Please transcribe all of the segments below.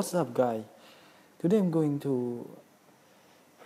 what's up guys? Today I'm going to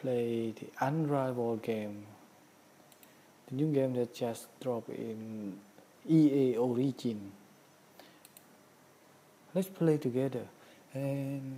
play the Unravel game. The new game that just dropped in EA Origin. Let's play together. And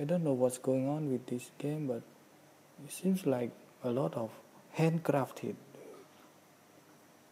I don't know what's going on with this game, but it seems like a lot of handcrafted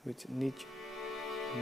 which needs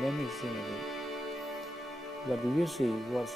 many things. But we will see what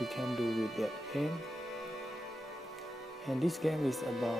we can do with that game. And this game is about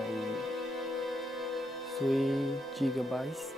3 gigabytes.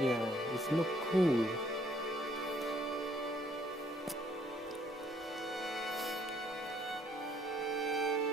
Yeah it look cool.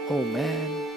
Oh man.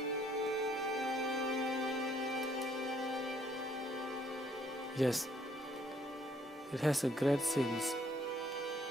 Yes. It has a great sense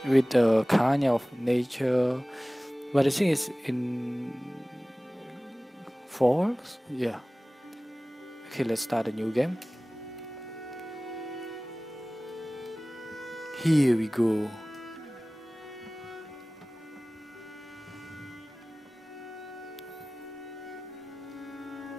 with the kind of nature but I think it's in falls yeah. Okay let's start a new game. Here we go.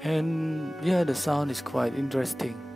And yeah the sound is quite interesting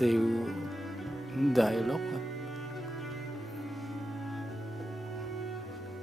persuasive dialogue.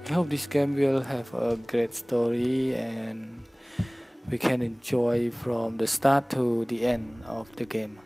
I hope this game will have a great story and we can enjoy from the start to the end of the game.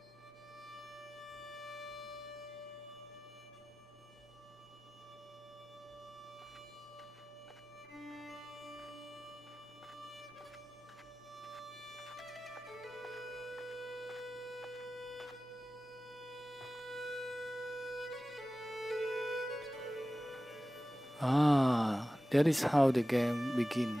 That is how the game begins.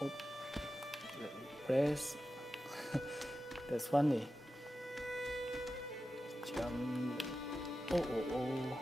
Oh, press. That's funny. Jump. Oh, oh, oh.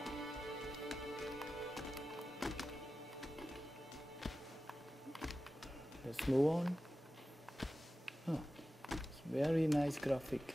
Let's move on. Oh, very nice graphic.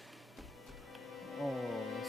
Oh,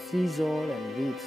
scissor and beads.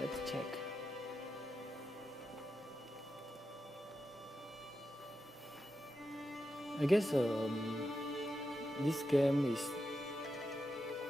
Let's check. I guess um, this game is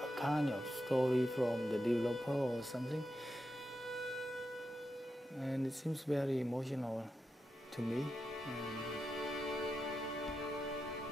a kind of story from the developer or something, and it seems very emotional to me. And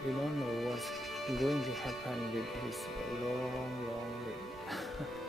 we don't know what's going to happen with his long, long.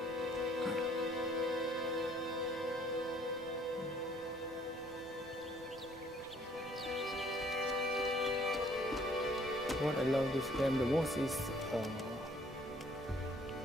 what I love this game the most is uh,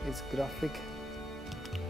its graphic.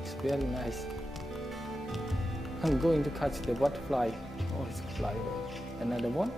It's very nice. I'm going to catch the butterfly. Oh, it's fly. Another one.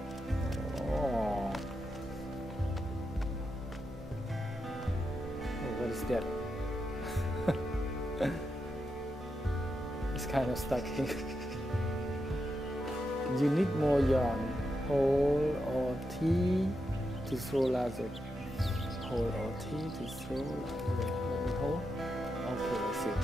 Oh. oh what is that? it's kind of stuck here. you need more yarn. Or T to throw laser. Hold RT to throw. Let me hold. Okay, I see.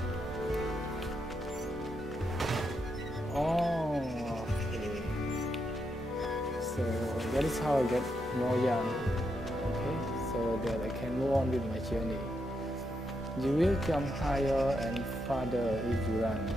Oh, okay. So that is how I get more yarn. Okay, so that I can move on with my journey. You will jump higher and farther if you run.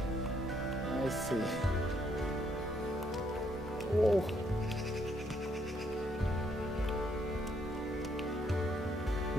I see. Oh.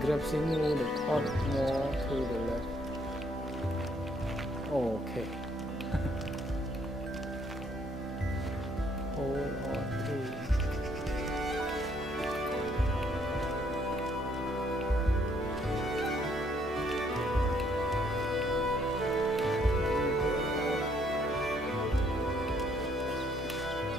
Grab the thought more to the left. Oh, okay. Hold on to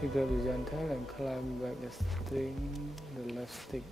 Take the horizontal and climb back the string, the left stick.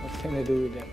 What can I do with that?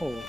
Oh.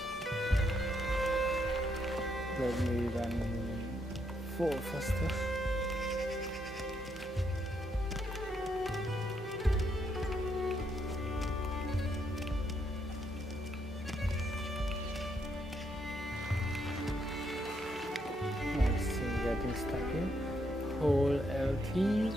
Let me run four faster. Hold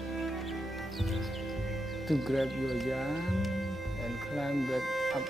to grab your yarn and climb back up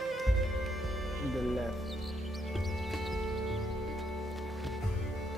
the left.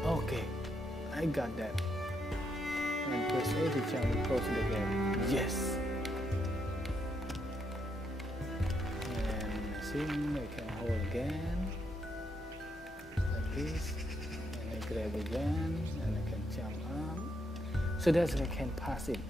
Okay, I got that. And press A to jump across the gap. Yes. And I think I can hold again like this. And I grab again and I can jump up. So that I can pass it.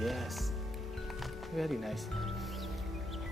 Yes. Very nice.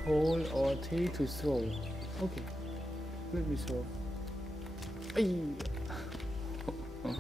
Hold RT to throw. Okay. Let me throw. Ay. Hold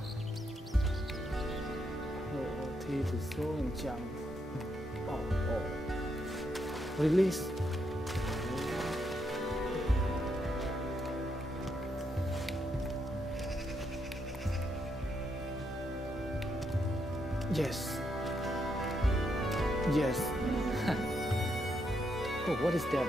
or T to throw and jump. Oh, oh. Release. Yes. Yes. oh, what is that?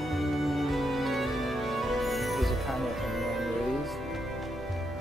Um, it's a kind of non-release,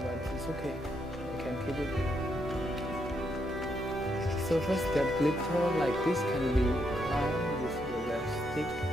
but it's okay. I can keep it. So Surface that glitter like this can be climbed with the stick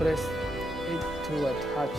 Press it to attach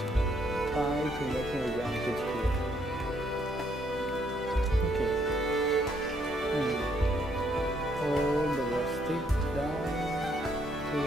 try to make your yarn disappear. Okay. Hmm. Hold the stick down to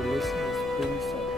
release the spring sock.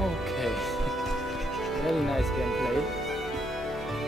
Okay. Very nice gameplay.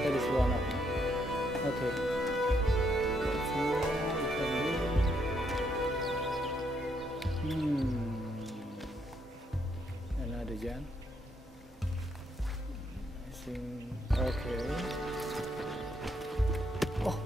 That is one of them. Okay. Okay. Oh,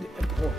the.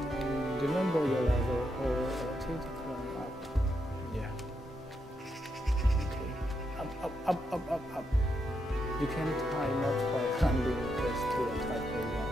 Um, remember your level or take to climb up. Yeah. Okay. Up, up, up, up, up, up. You can try not by climbing just to attack the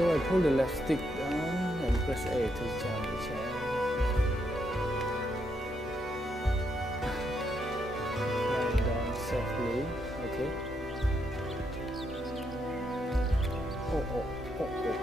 So I pull the left stick down and press A to jump the chair. Climb down softly, okay. Oh, oh, oh, oh.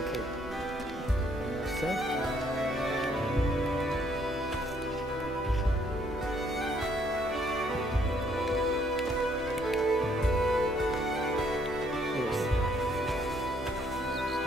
Okay. And.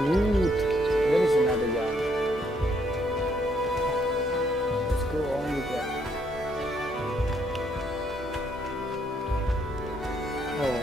Good. There is another yarn. Let's go on with that. Oh.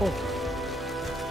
Oh.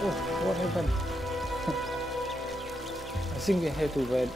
Oh, what happened? I think we have to wait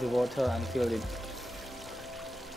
the water until it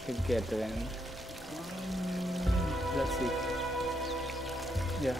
it get then um, let's see. Yeah.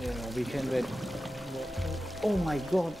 Yeah we can wait. Oh my god.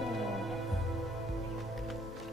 Oh.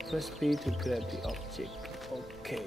press B to grab the object. Okay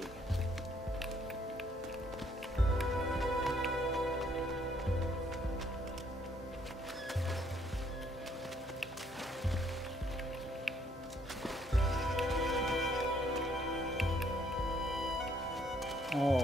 Oh,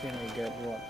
can I get what?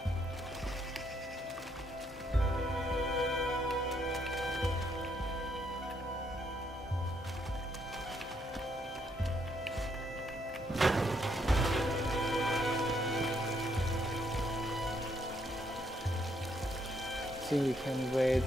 So we can wait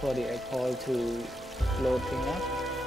for the airport to loading up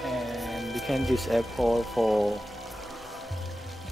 and we can use airport for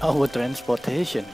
our transportation.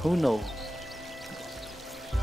Who knows?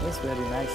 It's very nice.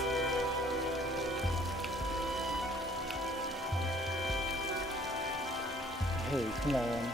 Hey, come on.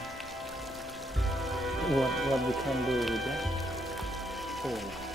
What what we can do with that? Oh.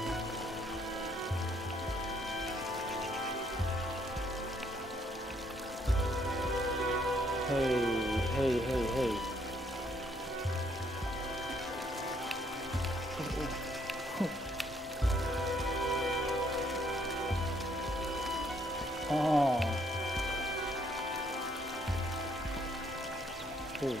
Make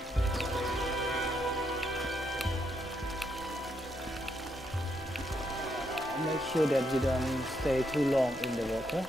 sure that you don't stay too long in the water.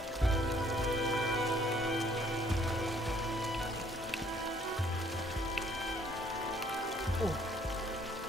Oh,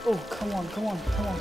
oh, come on, come on, come on.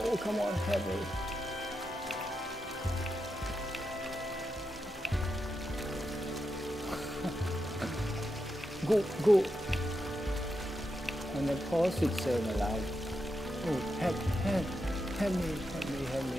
oh, come on, help go, go. And the pause it say aloud. Oh, help, help, help me, help me, help me.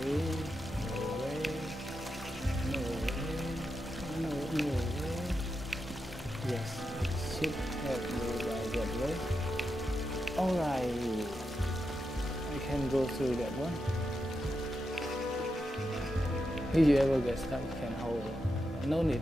No way, no way, no, no way. Yes, it should help me by that way. Alright, I can go through that one. If you ever get stuck, you can hold. No need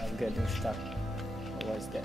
of getting stuck. What's that?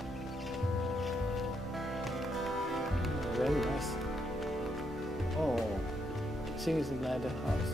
Oh, very nice. Oh, I think it's another house.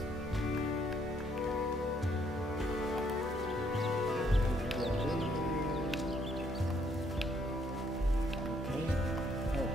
Oh.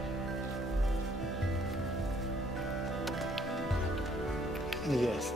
Yes.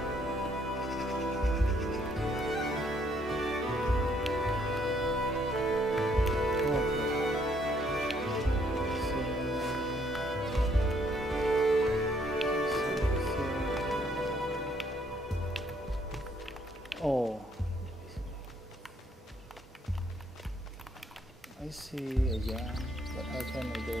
See again, but how can I go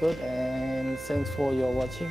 good and thanks for your watching.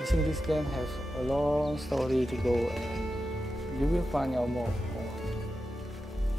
I think this game has a long story to go and you will find out more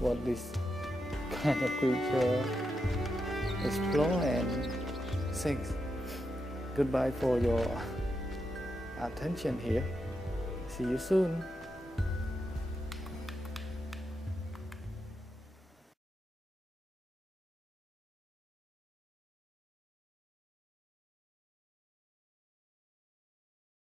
what this kind of creature explore and thanks. Goodbye for your attention here. See you soon.